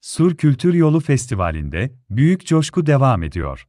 Sur Kültür Yolu Festivali'nde büyük coşku devam ediyor.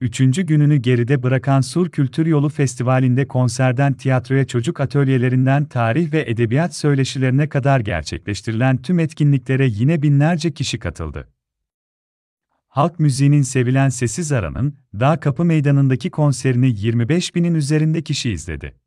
Üçüncü gününü geride bırakan Sur Kültür Yolu Festivali'nde konserden tiyatroya çocuk atölyelerinden tarih ve edebiyat söyleşilerine kadar gerçekleştirilen tüm etkinliklere yine binlerce kişi katıldı. Halk müziğinin sevilen Sesi Zara'nın Dağ Kapı Meydanı'ndaki konserini 25 binin üzerinde kişi izledi.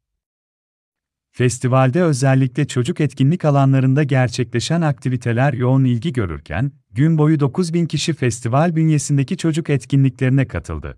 Festivalde özellikle çocuk etkinlik alanlarında gerçekleşen aktiviteler yoğun ilgi görürken, gün boyu 9 bin kişi festival bünyesindeki çocuk etkinliklerine katıldı.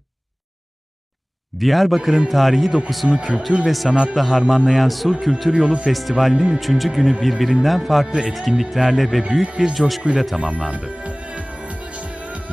Diyarbakır'ın tarihi dokusunu kültür ve sanatla harmanlayan Sur Kültür Yolu Festivali'nin 3. günü birbirinden farklı etkinliklerle ve büyük bir coşkuyla tamamlandı.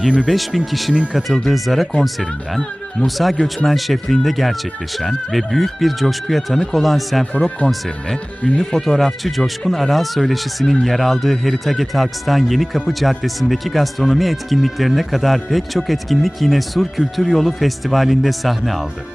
25 bin kişinin katıldığı Zara konserinden, Musa Göçmen şefliğinde gerçekleşen ve büyük bir coşkuya tanık olan Senforok konserine, ünlü fotoğrafçı Coşkun Aral söyleşisinin yer aldığı Heritage Talks'tan Yeni Kapı Caddesi'ndeki gastronomi etkinliklerine kadar pek çok etkinlik yine Sur Kültür Yolu Festivali'nde sahne aldı.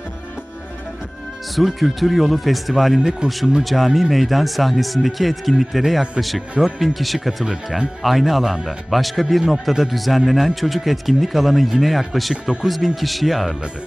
Sur Kültür Yolu Festivali'nde Kurşunlu Cami Meydan sahnesindeki etkinliklere yaklaşık 4000 kişi katılırken, aynı alanda, başka bir noktada düzenlenen çocuk etkinlik alanı yine yaklaşık 9000 kişiyi ağırladı.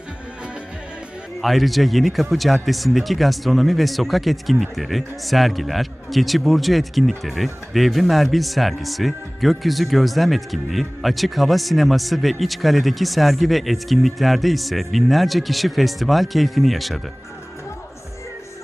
Ayrıca Yeni Kapı Caddesi'ndeki gastronomi ve sokak etkinlikleri, sergiler, Keçi Burcu etkinlikleri, Devrim Erbil sergisi, Gökyüzü Gözlem etkinliği, açık hava sineması ve iç kaledeki sergi ve etkinliklerde ise binlerce kişi festival keyfini yaşadı.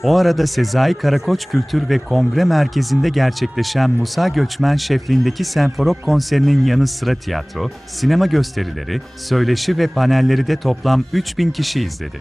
O arada Sezai Karakoç Kültür ve Kongre Merkezi'nde gerçekleşen Musa Göçmen şefliğindeki Senforok konserinin yanı sıra tiyatro, sinema gösterileri, söyleşi ve panelleri de toplam 3000 kişi izledi.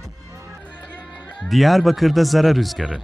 Diyarbakır'da Zara Rüzgarı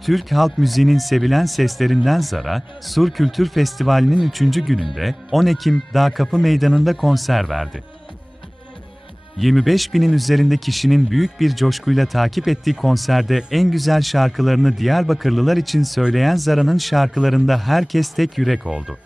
Türk halk müziğinin sevilen seslerinden Zara, Sur Kültür Festivali'nin 3. gününde 10 Ekim Dağ Kapı Meydanı'nda konser verdi. 25 binin üzerinde kişinin büyük bir coşkuyla takip ettiği konserde en güzel şarkılarını Diyarbakırlılar için söyleyen Zara'nın şarkılarında herkes tek yürek oldu.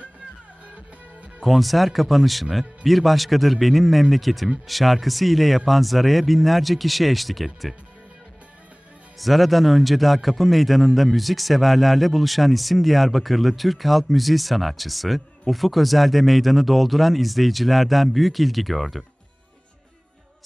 Konser kapanışını Bir Başkadır Benim Memleketim şarkısı ile yapan Zara'ya binlerce kişi eşlik etti. Zara'dan önce daha Kapı Meydanı'nda müzik severlerle buluşan isim Diyarbakırlı Türk halk müziği sanatçısı, Ufuk Özel'de meydanı dolduran izleyicilerden büyük ilgi gördü.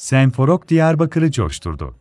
Senforok Diyarbakır'ı coşturdu.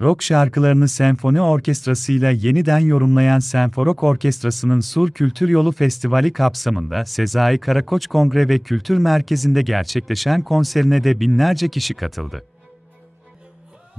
Rock şarkılarını senfoni orkestrasıyla yeniden yorumlayan Senforok Orkestrası'nın Sur Kültür Yolu Festivali kapsamında Sezai Karakoç Kongre ve Kültür Merkezi'nde gerçekleşen konserine de binlerce kişi katıldı.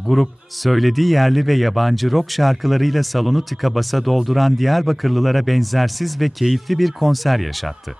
Grup, söylediği yerli ve yabancı rock şarkılarıyla salonu tıka basa dolduran Diyarbakırlılara benzersiz ve keyifli bir konser yaşattı.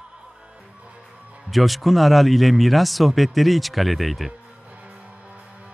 Coşkun Aral ile miras sohbetleri iç kaledeydi.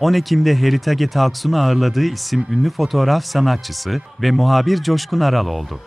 10 Ekim'de Heritage Talks'unu ağırladığı isim ünlü fotoğraf sanatçısı ve muhabir Coşkun Aral oldu.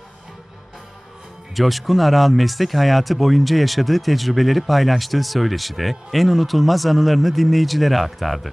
Coşkun Aral meslek hayatı boyunca yaşadığı tecrübeleri paylaştığı söyleşide en unutulmaz anılarını dinleyicilere aktardı.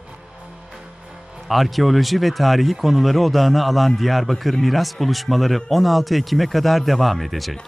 Arkeoloji ve tarihi konuları odağına alan Diyarbakır Miras Buluşmaları 16 Ekim'e kadar devam edecek.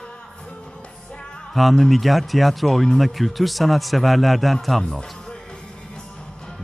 Kanlı Nigar tiyatro oyununa kültür sanatseverlerden tam not.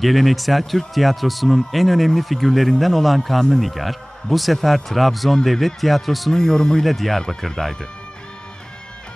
Geleneksel Türk tiyatrosunun en önemli figürlerinden olan Kanlı Nigar, bu sefer Trabzon Devlet Tiyatrosu'nun yorumuyla Diyarbakır'daydı.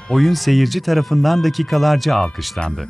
Oyun seyirci tarafından dakikalarca alkışlandı.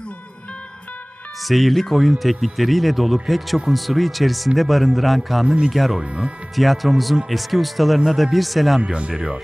Seyirlik oyun teknikleriyle dolu pek çok unsuru içerisinde barındıran Kanlı Nigar oyunu, tiyatromuzun eski ustalarına da bir selam gönderiyor.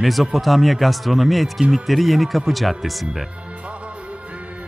Mezopotamya Gastronomi Etkinlikleri Yeni Kapı Caddesi'nde.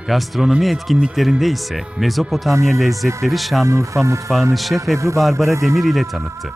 Gastronomi etkinliklerinde ise Mezopotamya lezzetleri Şanlıurfa mutfağını Şef Ebru Barbara Demir ile tanıttı.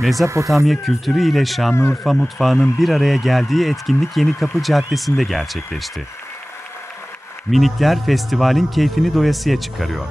Mezopotamya kültürü ile Şanlıurfa mutfağının bir araya geldiği etkinlik Yeni Kapı Caddesi'nde gerçekleşti. Minikler festivalin keyfini doyasıya çıkarıyor.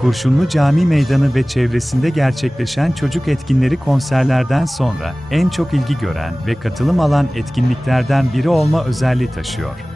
Kurşunlu Cami Meydanı ve çevresinde gerçekleşen çocuk etkinleri konserlerden sonra en çok ilgi gören ve katılım alan etkinliklerden biri olma özelliği taşıyor.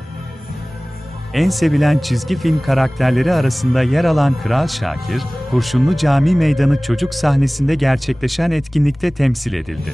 En sevilen çizgi film karakterleri arasında yer alan Kral Şakir, Kurşunlu Cami Meydanı çocuk sahnesinde gerçekleşen etkinlikte temsil edildi.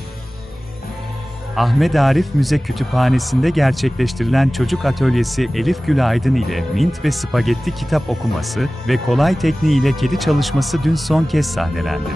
Ahmet Arif Müze Kütüphanesi'nde gerçekleştirilen çocuk atölyesi Elif Gül Aydın ile Mint ve Spagetti kitap okuması ve kolay tekniği ile kedi çalışması dün son kez sahnelendi.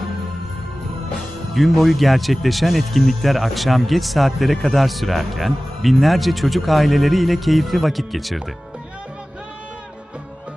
Gün boyu gerçekleşen etkinlikler akşam geç saatlere kadar sürerken, binlerce çocuk aileleri ile keyifli vakit geçirdi.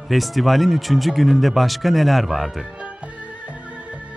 Festivalin üçüncü gününde başka neler vardı?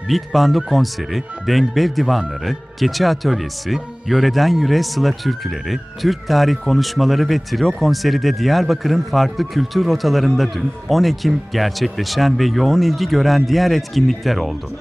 Big Bando konseri, Dengbev divanları, Keçi atölyesi, Yöreden Yüreğe Sıla türküleri, Türk tarih konuşmaları ve trio konseri de Diyarbakır'ın farklı kültür rotalarında dün, 10 Ekim, gerçekleşen ve yoğun ilgi gören diğer etkinlikler oldu.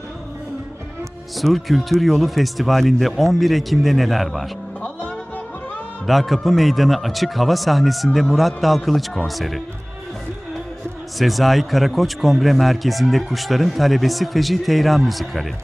Sur Kültür Yolu Festivali'nde 11 Ekim'de neler var? Dağ Kapı Meydanı açık hava sahnesinde Murat Dalkılıç konseri. Sezai Karakoç Kongre Merkezi'nde Kuşların Talebesi Feci Teyran Müzikali.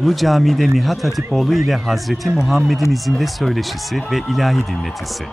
Ulu Cami'de Nihat Hatipoğlu ile Hazreti Muhammed'in izinde söyleşisi ve ilahi dinletisi.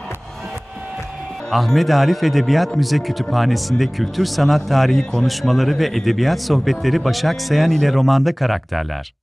Ahmet Arif Edebiyat Müze Kütüphanesi'nde kültür sanat tarihi konuşmaları ve edebiyat sohbetleri Başak Sayan ile romanda karakterler.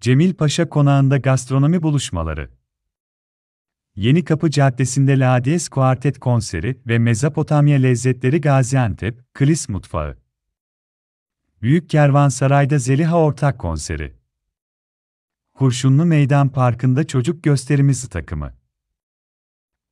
Cemil Paşa Konağı'nda gastronomi buluşmaları. Yeni Kapı Caddesi'nde Ladies Kuartet konseri ve Mezopotamya Lezzetleri Gaziantep, Klis Mutfağı. Büyük Kervansaray'da Zeliha Ortak konseri. Kurşunlu Meydan Parkı'nda çocuk gösterimizi takımı.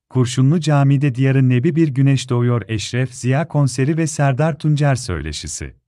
Kurşunlu Cami'de Diyarın Nebi Bir Güneş Doğuyor Eşref Ziya konseri ve Serdar Tuncer söyleşisi.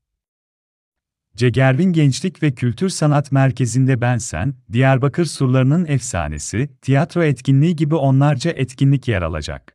Cegervin Gençlik ve Kültür Sanat Merkezi'nde Ben Sen, Diyarbakır Surlarının Efsanesi, tiyatro etkinliği gibi onlarca etkinlik yer alacak.